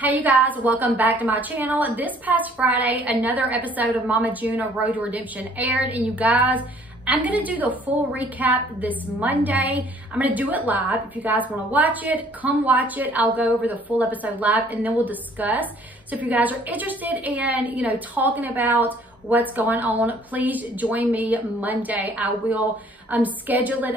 Hey you guys, welcome back to my channel. This past Friday, another episode of Mama June, A Road to Redemption aired. And you guys, I'm gonna do the full recap this Monday. I'm gonna do it live. If you guys wanna watch it, come watch it. I'll go over the full episode live and then we'll discuss. So if you guys are interested in, you know, talking about what's going on, please join me Monday. I will um, schedule it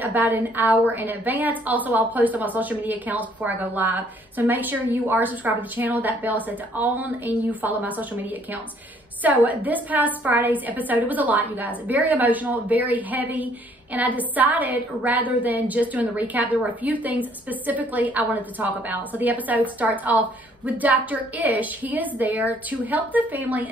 about an hour in advance. Also, I'll post on my social media accounts before I go live. So make sure you are subscribed to the channel, that bell set to on, and you follow my social media accounts. So this past Friday's episode, it was a lot, you guys. Very emotional, very heavy. And I decided rather than just doing the recap, there were a few things specifically I wanted to talk about. So the episode starts off with Dr. Ish. He is there to help the family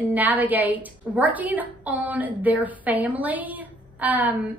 navigate working on their family, um,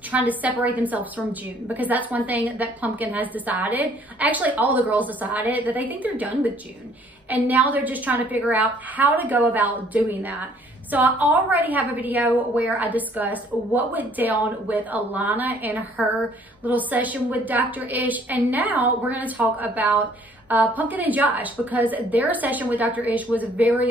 trying to separate themselves from June because that's one thing that Pumpkin has decided. Actually, all the girls decided that they think they're done with June. And now they're just trying to figure out how to go about doing that. So I already have a video where I discussed what went down with Alana and her little session with Dr. Ish. And now we're going to talk about uh, Pumpkin and Josh because their session with Dr. Ish was very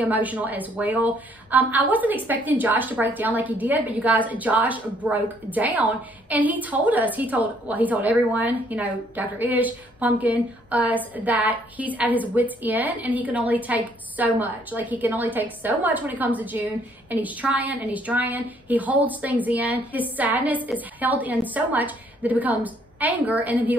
emotional as well. Um, I wasn't expecting Josh to break down like he did, but you guys, Josh broke down and he told us, he told, well, he told everyone, you know, Dr. Ish, Pumpkin, us, that he's at his wit's end and he can only take so much. Like he can only take so much when it comes to June and he's trying and he's trying. He holds things in. His sadness is held in so much that it becomes anger and then he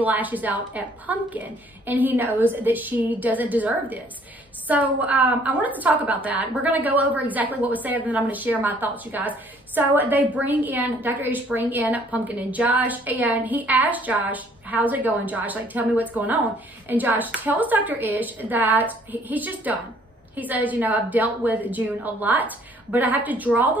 lashes out at Pumpkin and he knows that she doesn't deserve this. So um, I wanted to talk about that. We're going to go over exactly what was said and then I'm going to share my thoughts, you guys. So they bring in, Dr. Ish bring in Pumpkin and Josh and he asked Josh, how's it going, Josh? Like, tell me what's going on. And Josh tells Dr. Ish that he's just done. He says, you know, I've dealt with June a lot, but I have to draw the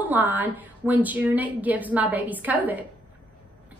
line when June gives my babies COVID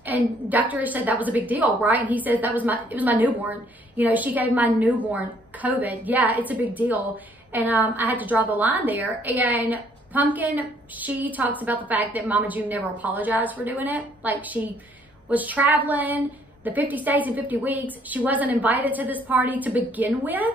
and Dr. said that was a big deal, right? And he says that was my, it was my newborn. You know, she gave my newborn COVID. Yeah, it's a big deal. And um, I had to draw the line there. And Pumpkin, she talks about the fact that Mama June never apologized for doing it. Like she was traveling the 50 states in 50 weeks. She wasn't invited to this party to begin with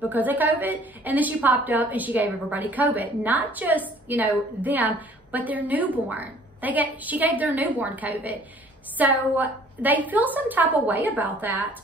because of COVID. And then she popped up and she gave everybody COVID. Not just, you know, them, but their newborn. They get, she gave their newborn COVID. So they feel some type of way about that.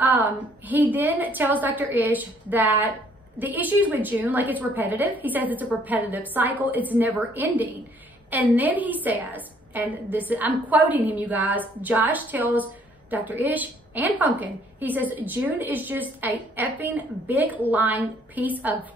Um, he then tells Dr. Ish that the issues with June, like it's repetitive. He says it's a repetitive cycle. It's never ending. And then he says, and this is, I'm quoting him, you guys. Josh tells Dr. Ish and Pumpkin, he says, June is just a effing big lying piece of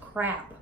crap.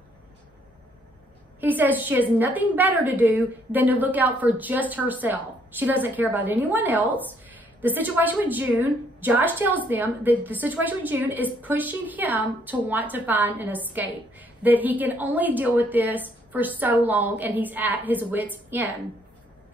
He says she has nothing better to do than to look out for just herself. She doesn't care about anyone else. The situation with June, Josh tells them that the situation with June is pushing him to want to find an escape, that he can only deal with this for so long and he's at his wit's end.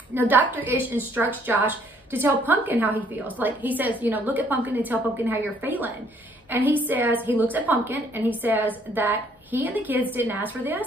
Now, Dr. Ish instructs Josh to tell Pumpkin how he feels. Like he says, you know, look at Pumpkin and tell Pumpkin how you're feeling. And he says, he looks at Pumpkin and he says that he and the kids didn't ask for this.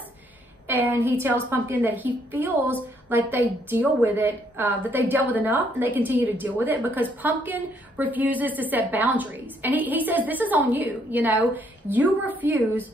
And he tells Pumpkin that he feels like they deal with it, uh, that they dealt with enough and they continue to deal with it because Pumpkin refuses to set boundaries. And he, he says, this is on you, you know, you refuse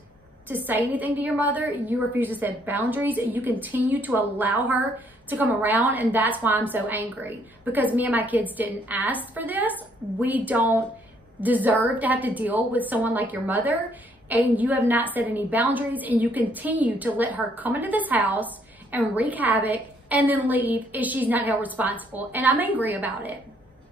to say anything to your mother. You refuse to set boundaries. And you continue to allow her to come around. And that's why I'm so angry because me and my kids didn't ask for this. We don't deserve to have to deal with someone like your mother. And you have not set any boundaries and you continue to let her come into this house and wreak havoc and then leave if she's not held responsible. And I'm angry about it.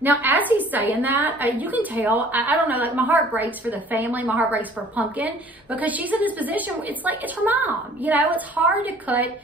Now, as he's saying that, uh, you can tell, I, I, don't know, like my heart breaks for the family. My heart breaks for Pumpkin because she's in this position. It's like, it's her mom. You know, it's hard to cut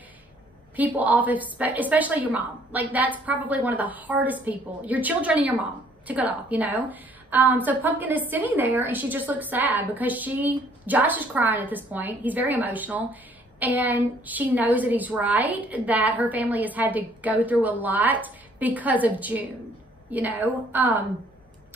people off, especially your mom. Like that's probably one of the hardest people, your children and your mom to cut off, you know? Um, so Pumpkin is sitting there and she just looks sad because she, Josh is crying at this point. He's very emotional and she knows that he's right, that her family has had to go through a lot because of June, you know? Um,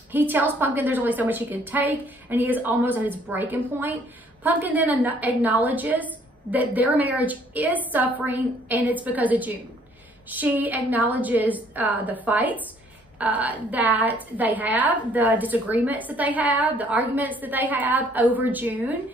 he tells Pumpkin there's only so much he can take, and he is almost at his breaking point. Pumpkin then acknowledges that their marriage is suffering, and it's because of June. She acknowledges uh, the fights. Uh, that they have, the disagreements that they have, the arguments that they have over June.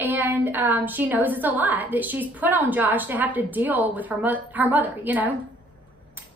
And um, she knows it's a lot that she's put on Josh to have to deal with her, mo- her mother, you know.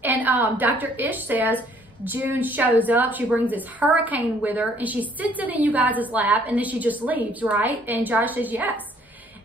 And um, Dr. Ish says June shows up, she brings this hurricane with her, and she sits it in you guys' lap, and then she just leaves, right? And Josh says yes.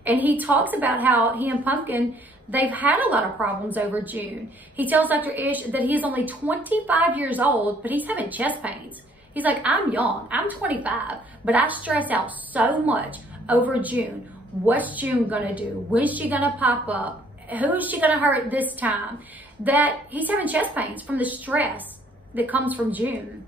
And he talks about how he and Pumpkin They've had a lot of problems over June. He tells Dr. Ish that he's only 25 years old, but he's having chest pains. He's like, I'm young, I'm 25, but I stress out so much over June. What's June gonna do? When's she gonna pop up? Who's she gonna hurt this time? That he's having chest pains from the stress that comes from June.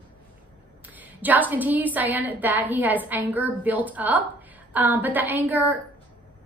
Josh continues saying that he has anger built up, um, but the anger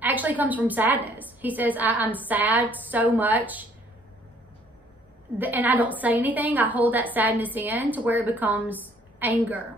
actually comes from sadness. He says, I, am sad so much and I don't say anything. I hold that sadness in to where it becomes anger.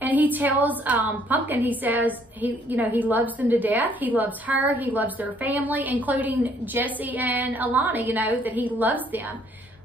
And he tells um, Pumpkin, he says, he, you know, he loves them to death. He loves her. He loves their family, including Jesse and Alana, you know, that he loves them.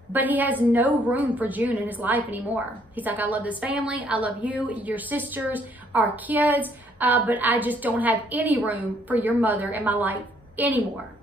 But he has no room for June in his life anymore. He's like, I love this family. I love you, your sisters, our kids uh, but I just don't have any room for your mother in my life anymore.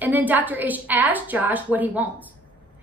And then Dr. Ish asks Josh what he wants.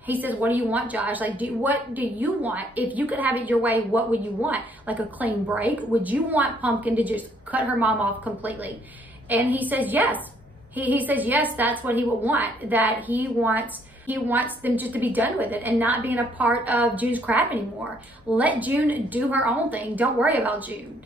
He says, what do you want, Josh? Like, do, what do you want? If you could have it your way, what would you want? Like a clean break? Would you want Pumpkin to just cut her mom off completely? And he says, yes. He, he says, yes, that's what he would want. That he wants he wants them just to be done with it and not being a part of June's crap anymore. Let June do her own thing. Don't worry about June.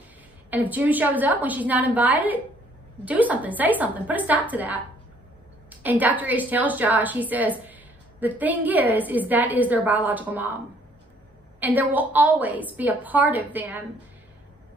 And if June shows up when she's not invited, do something, say something, put a stop to that. And Dr. Ish tells Josh, he says, the thing is, is that is their biological mom. And there will always be a part of them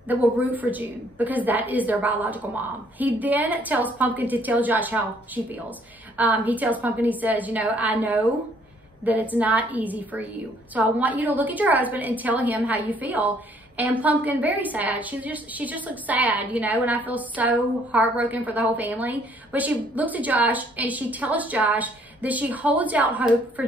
that will root for June because that is their biological mom. He then tells Pumpkin to tell Josh how she feels. Um, he tells Pumpkin, he says, you know, I know that it's not easy for you. So I want you to look at your husband and tell him how you feel. And Pumpkin, very sad. She just she just looks sad, you know, and I feel so heartbroken for the whole family. But she looks at Josh and she tells Josh that she holds out hope for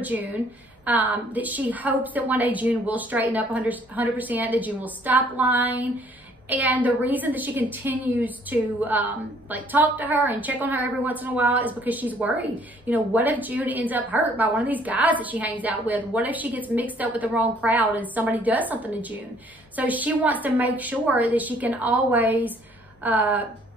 June, um, that she hopes that one day June will straighten up 100%, 100% that June will stop lying, and the reason that she continues to um, like talk to her and check on her every once in a while is because she's worried. You know, what if June ends up hurt by one of these guys that she hangs out with? What if she gets mixed up with the wrong crowd and somebody does something to June? So she wants to make sure that she can always uh,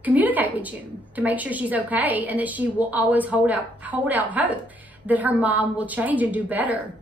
communicate with June to make sure she's okay and that she will always hold out hold out hope that her mom will change and do better.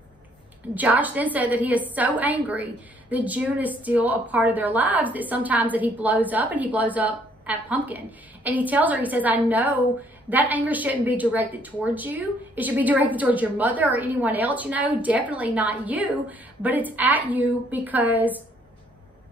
Josh then said that he is so angry that June is still a part of their lives, that sometimes that he blows up and he blows up at Pumpkin. And he tells her, he says, I know that anger shouldn't be directed towards you. It should be directed towards your mother or anyone else, you know, definitely not you, but it's at you because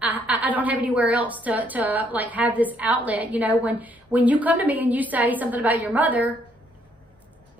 I, I don't have anywhere else to, to like have this outlet. You know, when, when you come to me and you say something about your mother,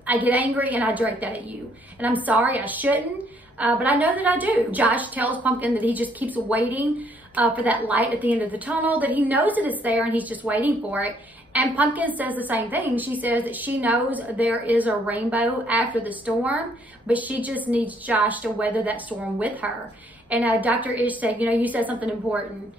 I get angry and I direct that at you. And I'm sorry, I shouldn't. Uh, but I know that I do. Josh tells Pumpkin that he just keeps waiting uh, for that light at the end of the tunnel, that he knows that it's there and he's just waiting for it. And Pumpkin says the same thing. She says that she knows there is a rainbow after the storm, but she just needs Josh to weather that storm with her. And uh, Dr. Ish said, you know, you said something important.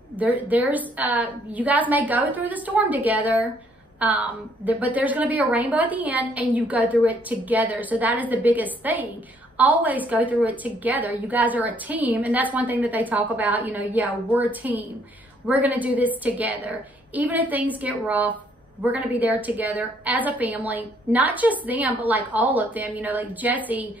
There, there's, uh, you guys may go through the storm together, um, but there's going to be a rainbow at the end and you go through it together. So that is the biggest thing always go through it together. You guys are a team. And that's one thing that they talk about, you know, yeah, we're a team. We're going to do this together. Even if things get rough, we're going to be there together as a family, not just them, but like all of them, you know, like Jesse,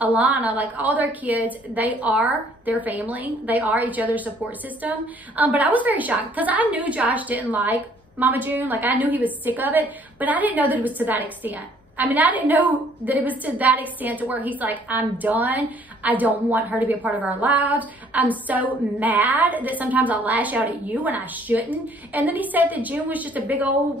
Alana, like all their kids, they are their family. They are each other's support system. Um, but I was very shocked because I knew Josh didn't like Mama June. Like I knew he was sick of it, but I didn't know that it was to that extent. I mean, I didn't know that it was to that extent to where he's like, I'm done. I don't want her to be a part of our lives. I'm so mad that sometimes I lash out at you when I shouldn't. And then he said that June was just a big old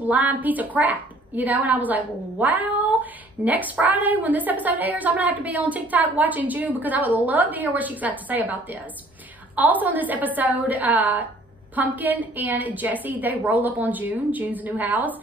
lying piece of crap, you know? And I was like, wow, next Friday when this episode airs, I'm gonna have to be on TikTok watching June because I would love to hear what she's got to say about this. Also in this episode, uh, Pumpkin and Jesse, they roll up on June, June's new house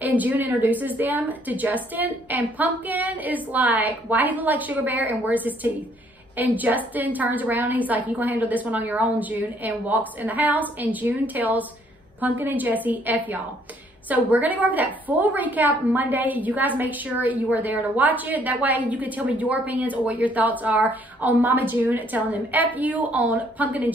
and June introduces them to Justin and Pumpkin is like, why he look like Sugar Bear and where's his teeth? And Justin turns around and he's like, you can handle this one on your own, June, and walks in the house. And June tells Pumpkin and Jesse, F y'all. So we're to go over that full recap Monday. You guys make sure you are there to watch it. That way you can tell me your opinions or what your thoughts are on Mama June telling them F you, on Pumpkin and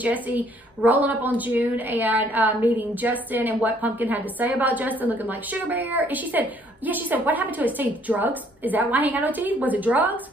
Jesse rolling up on June and uh, meeting Justin and what Pumpkin had to say about Justin looking like Sugar Bear. And she said, yeah, she said, what happened to his teeth? Drugs? Is that why he ain't got no teeth? Was it drugs?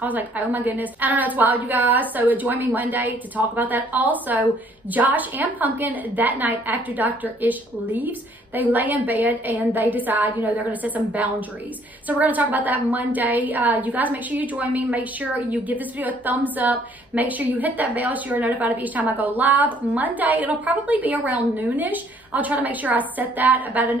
I was like, oh my goodness. I don't know, it's wild, you guys. So join me Monday to talk about that. Also, Josh and Pumpkin that night after Dr. Ish leaves, they lay in bed and they decide, you know, they're going to set some boundaries. So we're going to talk about that Monday. Uh, you guys make sure you join me. Make sure you give this video a thumbs up. Make sure you hit that bell so you're notified of each time I go live. Monday, it'll probably be around noonish. I'll try to make sure I set that about an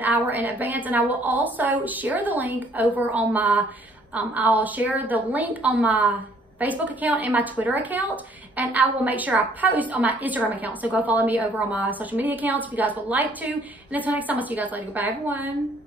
hour in advance. And I will also share the link over on my um, I'll share the link on my Facebook account and my Twitter account, and I will make sure I post on my Instagram account. So go follow me over on my social media accounts if you guys would like to. And until next time, I'll see you guys later. Goodbye, everyone.